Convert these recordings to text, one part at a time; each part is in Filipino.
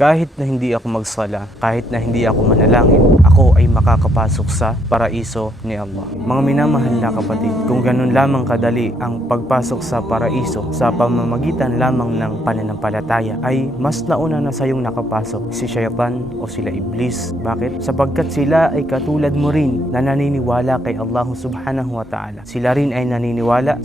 kahit na hindi ako magsala, kahit na hindi ako manalangin, ako ay makakapasok sa paraiso ni Allah. Mga minamahal na kapatid, kung ganun lamang kadali ang pagpasok sa paraiso sa pamamagitan lamang ng pananampalataya, ay mas nauna na sa iyong nakapasok si Shaytan o sila Iblis. Bakit? Sapagkat sila ay katulad mo rin na naniniwala kay Allah subhanahu wa ta'ala. Sila rin ay naniniwala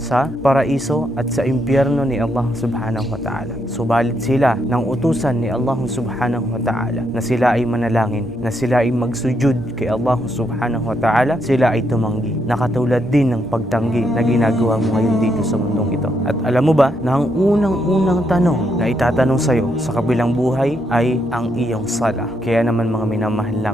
sa paraiso at sa impyerno ni Allah subhanahu wa ta'ala. Subalit sila ng utusan ni Allah subhanahu wa ta'ala na sila ay manalangin, na sila ay magsujud kay Allah subhanahu wa ta'ala, sila ay tumanggi. Nakatulad din ng pagtanggi na ginagawa mo ngayon dito sa mundong ito. At alam mo ba na ang unang-unang tanong na itatanong sa'yo sa kabilang buhay ay ang iyong sala. Kaya naman mga minamahal na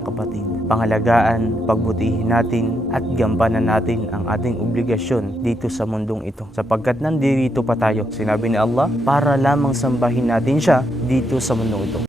kapatid, pangalagaan, pagbutihin natin at gampanan natin ang ating obligasyon dito sa mundong ito. Sapagkat nandito pa tayo, sinabi ni Allah, para lamang sambahin natin siya dito sa mundong ito.